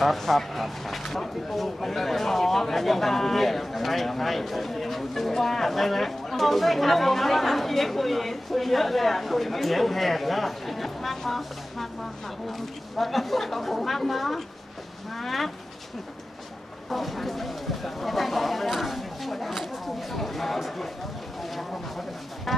ครับครับครับให้ให้ว่าได้ไหมมองด้วยค่ะมองด้วยค่ะคุยคุยคุยเยอะเลยอะคุยไม่เสียงแหบนะมากมอมากมอมากมอมากมอมากให้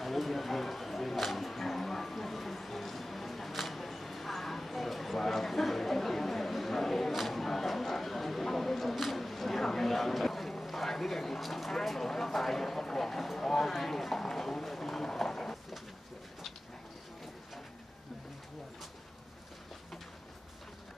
แ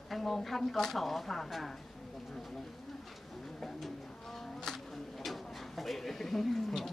ตงโมท่านกศค่ะ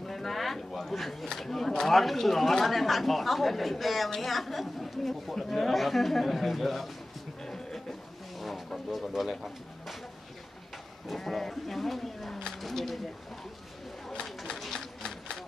เลยนะ ร้อนร้อนอะไรคะเขาห่มติดแอร์ไหมอะอ๋อกดด้วยกดด้วยเลยครับยังไม่มีเลย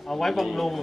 เอาไว้บำรุง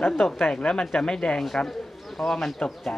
แล้วตกแตกแล้วมันจะไม่แดงครับ เพราะว่ามันตกใจ